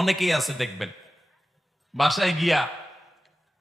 অনেকেই আছে, দেখবেন। বাসায় গিয়া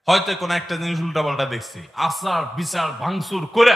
হয়তো কোনো একটা জিনিস উল্টাপাল্টা দেখছি, আচার বিচার ভাঙচুর করে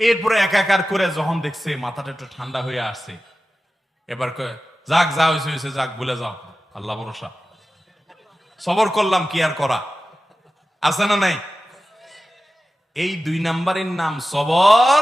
এরপরে একাকার করে যখন দেখছে মাথাটা একটু ঠান্ডা হয়ে আসছে, এবার যাক, যা হয়েছে হয়েছে যাক ভুলে যাও, আল্লাহ ভরসা। সবর করলাম, কি আর করা? আছে না নাই? এই দুই নাম্বারের নাম সবর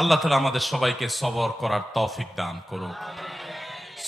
আল্লাহ তালা আমাদের সবাইকে সবর করার তৌফিক দান করুক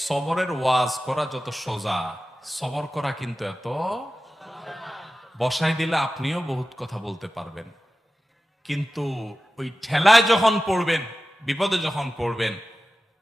সবরের ওয়াজ করা যত সোজা, সবর করা কিন্তু এত বসাই দিলে আপনিও বহুত কথা বলতে পারবেন। কিন্তু ওই ঠেলায় যখন পড়বেন, বিপদে যখন পড়বেন,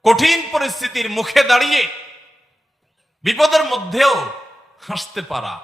কঠিন পরিস্থিতির মুখে দাঁড়িয়ে বিপদের মধ্যেও হাসতে পারা,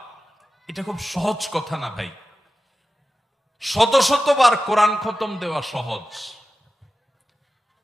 এটা খুব সহজ কথা না ভাই। শত শতবার কোরআন খতম দেওয়া সহজ।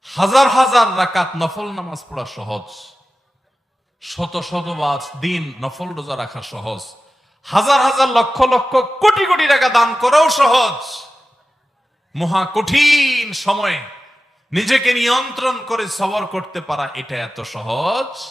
হাজার হাজার রাকাত নফল নামাজ পড়া সহজ। শত শতবার দিন নফল রোজা রাখা সহজ। হাজার হাজার লক্ষ লক্ষ কোটি কোটি টাকা দান করাও সহজ। মহা কঠিন সময়ে নিজেকে নিয়ন্ত্রণ করে সবর করতে পারা এটা এত সহজ।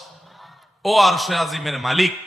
ও আর আজিমের মালিক।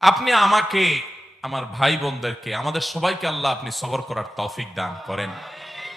আপনি আমাকে, আমার ভাই বোনদেরকে, আমাদের সবাইকে আল্লাহ আপনি সবর করার তৌফিক দান করেন।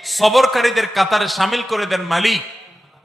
সবরকারীদের কাতারে সামিল করে দেন মালিক।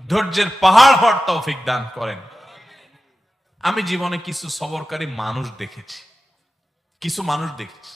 ধৈর্যের পাহাড় হওয়ার তৌফিক দান করেন। আমি জীবনে কিছু সবরকারী মানুষ দেখেছি। কিছু মানুষ দেখেছি।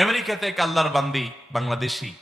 আমেরিকাতে এক আল্লাহর বান্দি বাংলাদেশি।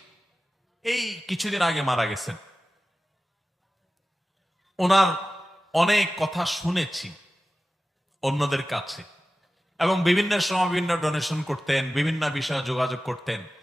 এই কিছুদিন আগে মারা গেছেন। ওনার অনেক কথা শুনেছি অন্যদের কাছে এবং বিভিন্ন সময় বিভিন্ন ডোনেশন করতেন, বিভিন্ন বিষয়ে যোগাযোগ করতেন।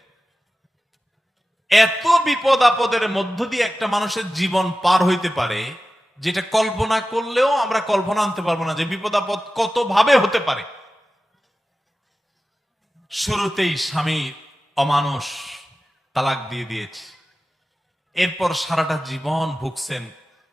এত বিপদ আপদের মধ্য দিয়ে একটা মানুষের জীবন পার হইতে পারে, যেটা কল্পনা করলেও আমরা কল্পনা আনতে পারব না যে বিপদ আপদ কত ভাবে হতে পারে। শুরুতেই স্বামী অমানুষ তালাক দিয়ে দিয়েছে। এরপর সারাটা জীবন ভুগছেন।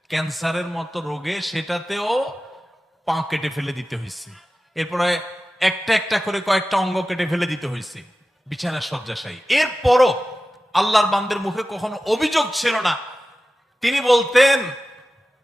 ক্যান্সারের মতো রোগে সেটাতেও পা কেটে ফেলে দিতে হয়েছে এরপরে একটা একটা করে কয়েকটা অঙ্গ কেটে ফেলে দিতে হয়েছে বিছানা শয্যাশায়ী। এরপরও আল্লাহর বান্দের মুখে কখনো অভিযোগ ছিল না। তিনি বলতেন,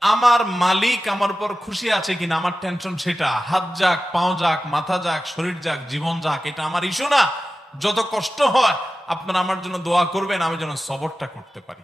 আমার মালিক আমার উপর খুশি আছে কিনা, আমার টেনশন সেটা। হাত যাক, পাও যাক, মাথা যাক, শরীর যাক, জীবন যাক, এটা আমার ইস্যু না। যত কষ্ট হয়, আপনারা আমার জন্য দোয়া করবেন, আমি যেন সবরটা করতে পারি।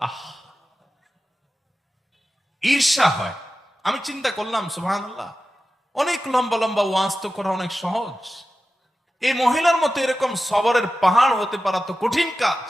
আহ! ঈর্ষা হয়। আমি চিন্তা করলাম সুহান অনেক লম্বা লম্বা ওয়াজ তো করা অনেক সহজ। এই মহিলার মতো এরকম সবরের পাহাড় হতে পারা তো কঠিন কাজ।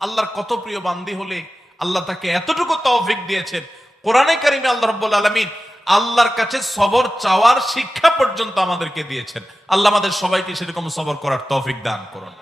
আল্লাহর কত প্রিয় বান্দি হলে আল্লাহ তাকে এতটুকু তৌফিক দিয়েছেন। কোরআনে কারিমে আল্লাহ রব্বুল আলমিন আল্লাহর কাছে সবর চাওয়ার শিক্ষা পর্যন্ত আমাদেরকে দিয়েছেন। আল্লাহ আমাদের সবাইকে সেরকম সবর করার তৌফিক দান করুন।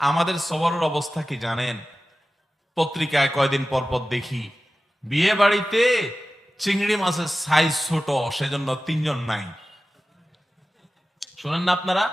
আমাদের সবরের অবস্থা কি জানেন? পত্রিকায় কয়দিন পর পর দেখি, বিয়ে বাড়িতে চিংড়ি মাছের সাইজ ছোট, সেজন্য তিনজন নাই। শোনেন না আপনারা।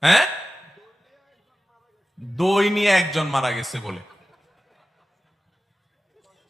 হ্যাঁ? দই নিয়ে একজন মারা গেছে বলে।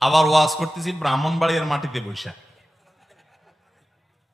আবার ওয়াজ করতেছি ব্রাহ্মণবাড়িয়ার মাটিতে বৈশা।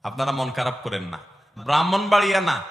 আপনারা মন খারাপ করেন না। ব্রাহ্মণবাড়িয়া না,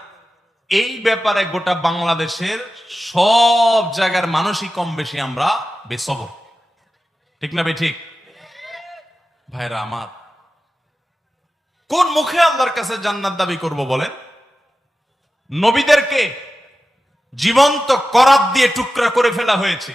এই ব্যাপারে গোটা বাংলাদেশের সব জায়গার মানুষই কম বেশি আমরা বেসবর। ঠিক না বে ঠিক? ভাইরা আমার কোন মুখে আল্লাহর কাছে জান্নাত দাবি করব বলেন? নবীদেরকে জীবন্ত করাত দিয়ে টুকরা করে ফেলা হয়েছে।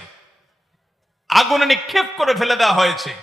আগুনে নিক্ষেপ করে ফেলে দেওয়া হয়েছে।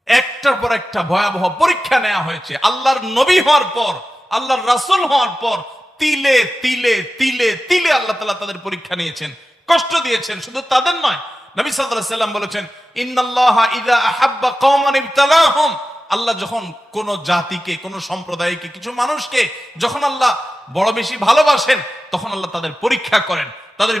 একটার পর একটা ভয়াবহ পরীক্ষা নেওয়া হয়েছে। আল্লাহর নবী হওয়ার পর, আল্লাহর রাসূল হওয়ার পর তিলে তিলে তিলে তিলে আল্লাহ তালা তাদের পরীক্ষা নিয়েছেন। কষ্ট দিয়েছেন, শুধু তাদের নয়। নবী সাল্লাম বলেছেন, ইন্নাল্লাহা ইযা আহাব্বা কওমান ইবতালাহুম। আল্লাহ যখন কোন জাতিকে, কোন সম্প্রদায়কে, কিছু মানুষকে যখন আল্লাহ বড় বেশি ভালোবাসেন, তখন আল্লাহ তাদের পরীক্ষা করেন, তাদের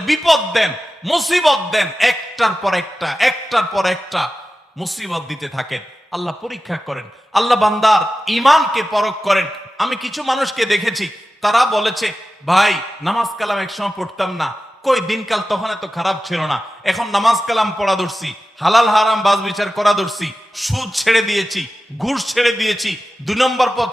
বিপদ দেন, মুসিবত দেন, একটার পর একটা, একটার পর একটা মুসিবত দিতে থাকেন। আল্লাহ পরীক্ষা করেন। আল্লাহ বান্দার ইমানকে পরখ করেন। আমি কিছু মানুষকে দেখেছি, তারা বলেছে, ভাই, নামাজ কালাম একসময় পড়তাম না। কই দিনকাল তখন এত খারাপ ছিল না। এখন নামাজ কালাম পড়া ধরছি, হালাল হারাম বাজ বিচার করা ধরছি, সুদ ছেড়ে দিয়েছি, ঘুষ ছেড়ে দিয়েছি, দু নম্বর পথ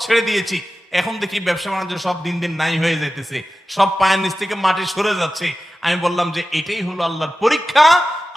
ছেড়ে দিয়েছি। এখন দেখি ব্যবসা বাণিজ্য সব দিন দিন নাই হয়ে যাইতেছে, সব পায়ের নিচ থেকে মাটি সরে যাচ্ছে। আমি বললাম যে এটাই হলো আল্লাহর পরীক্ষা,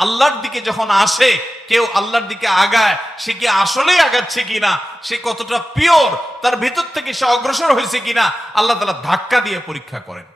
আল্লাহর দিকে যখন আসে, কেউ আল্লাহর দিকে আগায়, সে কি আসলেই আগাচ্ছে কিনা? সে কতটা পিওর তার ভিতর থেকে সে অগ্রসর হয়েছে কিনা? আল্লাহ তালা ধাক্কা দিয়ে পরীক্ষা করেন।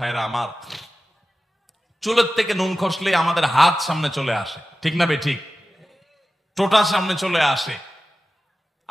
ভাইরা আমার, চুলের থেকে নুন খসলে আমাদের হাত সামনে চলে আসে। ঠিক না বে ঠিক? টোটা সামনে চলে আসে।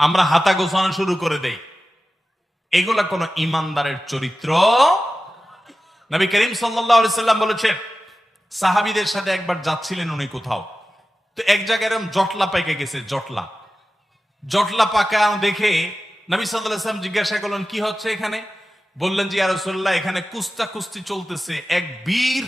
আমরা হাতা গোছানো শুরু করে দেই। এগুলা কোন ইমানদারের চরিত্র? নবী করিম সাল্লাম বলেছেন, সাহাবিদের সাথে একবার যাচ্ছিলেন উনি কোথাও। তো এক জায়গায় এরকম জটলা পাইকে গেছে, জটলা। জটলা পাকা দেখে নবী সাল্লাম জিজ্ঞাসা করলেন, কি হচ্ছে এখানে? বললেন যে আরসোল্লাহ এখানে কুস্তা কুস্তি চলতেছে। এক বীর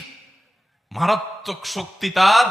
মারাত্মক শক্তি তার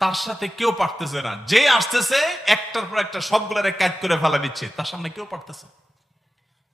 তার সাথে কেউ পারতেছে না। যে আসতেছে, একটার পর একটা সবগুলারে কাজ করে ফেলা দিচ্ছে, তার সামনে কেউ পারতেছে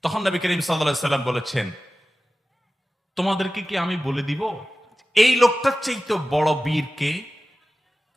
তখন নবী করিম সাল্লাম বলেছেন, তোমাদেরকে কি আমি বলে দিব? এই লোকটার চাইতে বড় বীর কে?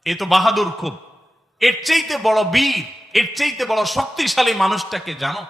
এ তো বাহাদুর খুব। এর চাইতে বড় বীর, এর চাইতে বড় শক্তিশালী মানুষটাকে জানো?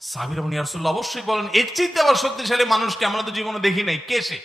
সাবির রহমান অবশ্যই বলেন, এর চাইতে আবার শক্তিশালী মানুষকে আমরা তো জীবনে দেখি নাই। কে সে?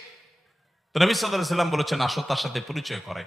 তো নবী সাল্লাহ সাল্লাম বলেছেন, আসো তার সাথে পরিচয় করে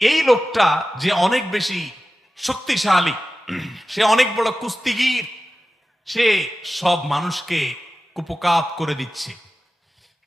এই লোকটা যে অনেক বেশি শক্তিশালী, সে অনেক বড় কুস্তিগির, সে সব মানুষকে কুপকাত করে দিচ্ছে।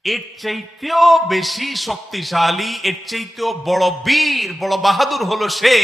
এর চাইতেও বেশি শক্তিশালী, এর চাইতেও বড় বীর, বড় বাহাদুর হলো সে,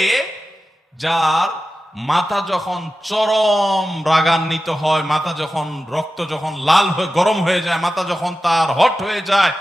যার মাথা যখন চরম রাগান্বিত হয়, মাথা যখন রক্ত যখন লাল হয়ে, গরম হয়ে যায়, মাথা যখন তার হট হয়ে যায়,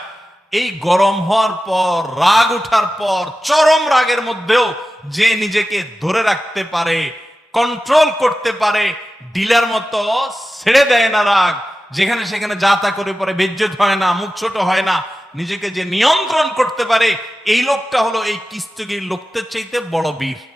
এই গরম হওয়ার পর, রাগ ওঠার পর, চরম রাগের মধ্যেও যে নিজেকে ধরে রাখতে পারে কন্ট্রোল করতে পারে ডিলার মতো ছেড়ে দেয় না রাগ। যেখানে সেখানে যা তা করে পরে বেজ্জত হয় না, মুখ ছোট হয় না, নিজেকে যে নিয়ন্ত্রণ করতে পারে, এই লোকটা হলো এই কিস্তগির লোকদের চাইতে বড় বীর।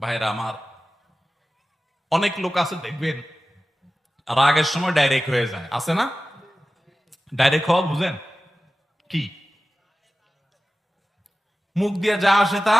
ভাইরা আমার, অনেক লোক আছে দেখবেন, রাগের সময় ডাইরেক্ট হয়ে যায়। আছে না? ডাইরেক্ট হওয়া বুঝেন? কি? মুখ দিয়ে যা আসে তা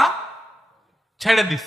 ছেড়ে দিস।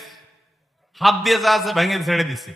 হাত দিয়ে যা আছে ভেঙে ছেড়ে দিছি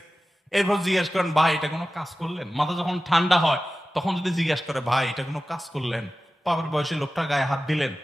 এরপর জিজ্ঞেস করেন, ভাই, এটা কোনো কাজ করলেন? মাথা যখন ঠান্ডা হয়, তখন যদি জিজ্ঞেস করে, ভাই, এটা কোনো কাজ করলেন? পাপের বয়সী লোকটা গায়ে হাত দিলেন।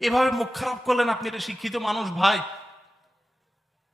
এভাবে মুখ খারাপ করলেন, আপনি এটা শিক্ষিত মানুষ, ভাই।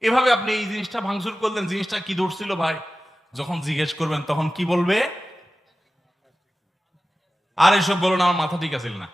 এভাবে আপনি এই জিনিসটা ভাঙচুর করলেন, জিনিসটা কি ধরছিল ভাই? যখন জিজ্ঞেস করবেন, তখন কি বলবে? আর এসব বলুন আমার মাথা ঠিক আছিল না।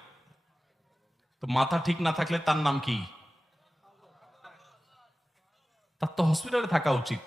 তো মাথা ঠিক না থাকলে তার নাম কি? তার তো হসপিটালে থাকা উচিত।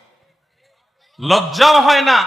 লজ্জাও হয় না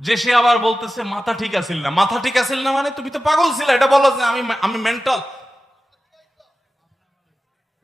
যে সে আবার বলতেছে, মাথা ঠিক আছিল না। মাথা ঠিক আছিল না মানে তুমি তো পাগল ছিল, এটা বলো যে আমি আমি মেন্টাল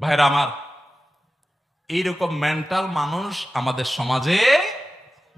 ভাইরা আমার এইরকম মেন্টাল মানুষ আমাদের সমাজে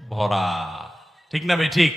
ভরা। ঠিক না ভাই? ঠিক?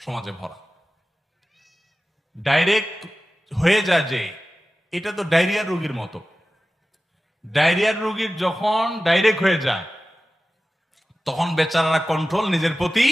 সমাজে ভরা। ডাইরেক্ট হয়ে যায় যে, এটা তো ডায়রিয়ার রোগীর মতো। ডায়রিয়ার রোগীর যখন ডাইরেক্ট হয়ে যায়, তখন বেচারারা কন্ট্রোল নিজের প্রতি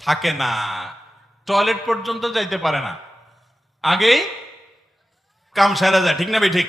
থাকে না। টয়লেট পর্যন্ত যাইতে পারে না। আগেই কাম সারা যায়। ঠিক না ভাই? ঠিক?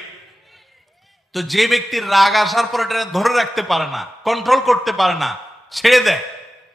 তো যে ব্যক্তির রাগ আসার পর এটা ধরে রাখতে পারে না কন্ট্রোল করতে পারে না, ছেড়ে দেয়,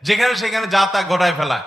যেখানে সেখানে যা তা ঘটায় ফেলায়।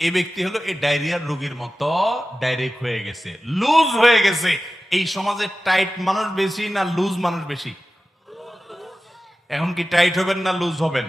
এই ব্যক্তি হলো এই ডায়রিয়ার রোগীর মতো ডাইরেক্ট হয়ে গেছে লুজ হয়ে গেছে। এই সমাজে টাইট মানুষ বেশি না লুজ মানুষ বেশি? এখন কি টাইট হবেন না লুজ হবেন?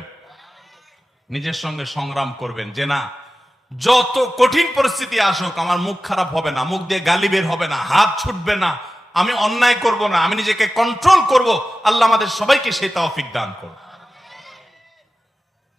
নিজের সঙ্গে সংগ্রাম করবেন, যে না, যত কঠিন পরিস্থিতি আসুক, আমার মুখ খারাপ হবে না, মুখ দিয়ে গালি বের হবে না, হাত ছুটবে না আমি অন্যায় করব না, আমি নিজেকে কন্ট্রোল করব। আল্লাহ আমাদের সবাইকে সে তৌফিক দান করুন।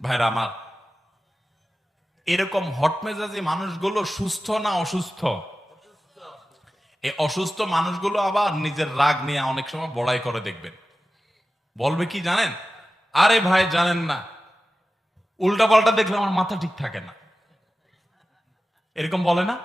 ভাইরা আমার, এরকম হটমেজাজি মানুষগুলো সুস্থ না অসুস্থ? এই অসুস্থ মানুষগুলো আবার নিজের রাগ নিয়ে অনেক সময় বড়াই করে দেখবেন। বলবে কি জানেন? আরে ভাই, জানেন না। উল্টা পাল্টা দেখলে আমার মাথা ঠিক থাকে না। এরকম বলে না?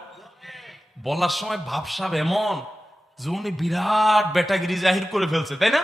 বলার সময় ভাবসাব এমন। উনি বিরাট বেটাগিরি জাহির করে ফেলছে, তাই না?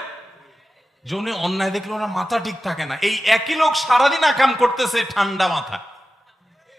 উনি অন্যায় দেখলে ওনার মাথা ঠিক থাকে না। এই একই লোক সারাদিন আকাম করতেছে ঠান্ডা মাথা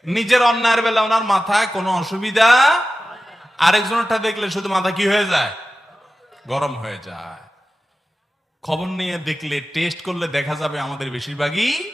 নিজের অন্যায়ের বেলা ওনার মাথায় কোনো অসুবিধা আরেকজনেরটা দেখলে শুধু মাথা কি হয়ে যায়? গরম হয়ে যায়। খবর নিয়ে দেখলে, টেস্ট করলে দেখা যাবে আমাদের বেশিরভাগই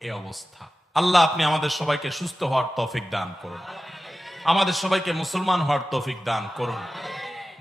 এই অবস্থা। আল্লাহ আপনি আমাদের সবাইকে সুস্থ হওয়ার তৌফিক দান করুন। আমাদের সবাইকে মুসলমান হওয়ার তৌফিক দান করুন।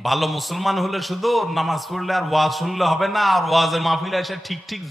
ভালো মুসলমান হলে শুধু নামাজ পড়লে আর ওয়াজ শুনলে হবে না, আর ওয়াজের মাহফিলে এসে ঠিক ঠিক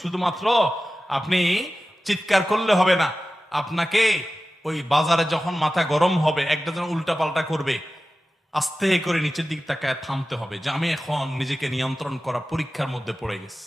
শুধুমাত্র আপনি চিৎকার করলে হবে না। আপনাকে ওই বাজারে যখন মাথা গরম হবে, একটা যেন উল্টা পাল্টা করবে, আস্তে করে নিচের দিক তাকায় থামতে হবে যে আমি এখন নিজেকে নিয়ন্ত্রণ করা পরীক্ষার মধ্যে পড়ে গেছি।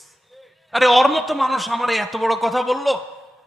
আরে ওর মতো মানুষ আমার এত বড় কথা বলল,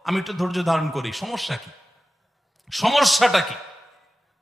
আমি একটু ধৈর্য ধারণ করি। সমস্যা কি? সমস্যাটা কি?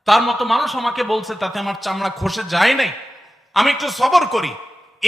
তার মতো মানুষ আমাকে বলছে, তাতে আমার চামড়া খসে যায় নাই। আমি একটু সবর করি।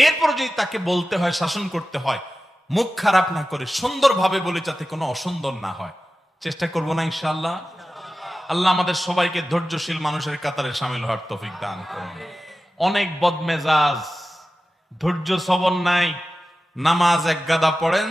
এরপর যদি তাকে বলতে হয়, শাসন করতে হয়, মুখ খারাপ না করে, সুন্দরভাবে বলে যাতে কোনো অসুন্দর না হয়। চেষ্টা করব না, ইনশাআল্লাহ? আল্লাহ আমাদের সবাইকে ধৈর্যশীল মানুষের কাতারে সামিল হওয়ার তৌফিক দান করুন। অনেক বদমেজাজ, ধৈর্য সবর নাই, নামাজ এক গাদা পড়েন,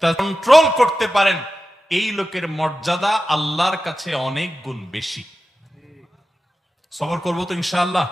তা কন্ট্রোল করতে পারেন। এই লোকের মর্যাদা আল্লাহর কাছে অনেক গুণ বেশি। সবর করব তো ইনশাআল্লাহ।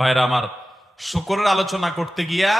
ভাইরা আমার, শুকরের আলোচনা করতে গিয়া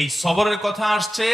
এই সবরের কথা আসছে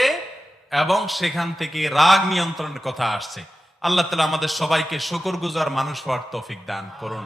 এবং সেখান থেকে রাগ নিয়ন্ত্রণের কথা আসছে। আল্লাহ তালা আমাদের সবাইকে শকর গুজার মানুষ হওয়ার তৌফিক দান করুন।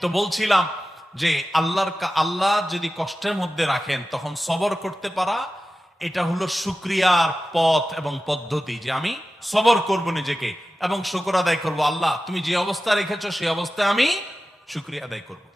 তো বলছিলাম যে আল্লাহর আল্লাহ যদি কষ্টের মধ্যে রাখেন, তখন সবর করতে পারা, এটা হলো শুক্রিয়ার পথ এবং পদ্ধতি যে আমি সবর করব নিজেকে এবং শুকর আদায় করব। আল্লাহ, তুমি যে অবস্থা রেখেছো, সেই অবস্থায় আমি শুক্রিয়া আদায় করব।